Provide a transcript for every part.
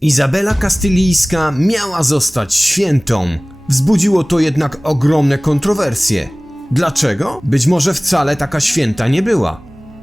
Izabela Kastylijska miała zostać świętą. Wzbudziło to jednak ogromne kontrowersje. Dlaczego? Być może wcale taka święta nie była.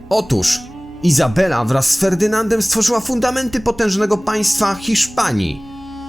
Otóż Izabela wraz z Ferdynandem stworzyła fundamenty potężnego państwa Hiszpanii.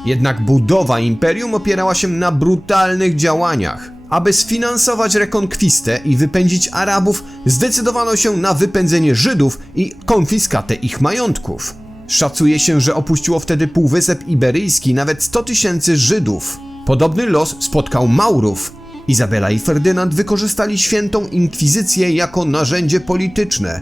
Jednak budowa imperium opierała się na brutalnych działaniach. Aby sfinansować rekonkwistę i wypędzić Arabów, zdecydowano się na wypędzenie Żydów i konfiskatę ich majątków. Szacuje się, że opuściło wtedy Półwysep Iberyjski nawet 100 tysięcy Żydów. Podobny los spotkał Maurów. Izabela i Ferdynand wykorzystali świętą inkwizycję jako narzędzie polityczne.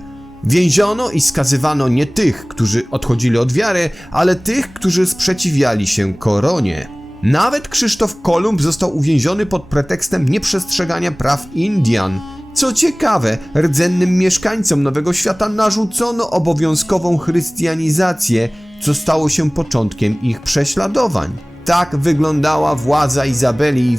Więziono i skazywano nie tych, którzy odchodzili od wiary, ale tych, którzy sprzeciwiali się koronie. Nawet Krzysztof Kolumb został uwięziony pod pretekstem nieprzestrzegania praw Indian. Co ciekawe, rdzennym mieszkańcom Nowego Świata narzucono obowiązkową chrystianizację, co stało się początkiem ich prześladowań. Tak wyglądała władza Izabeli i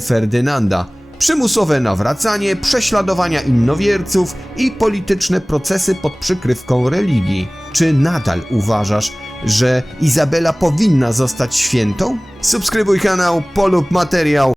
Ferdynanda. Przymusowe nawracanie, prześladowania innowierców i polityczne procesy pod przykrywką religii. Czy nadal uważasz, że Izabela powinna zostać świętą? Subskrybuj kanał, polub materiał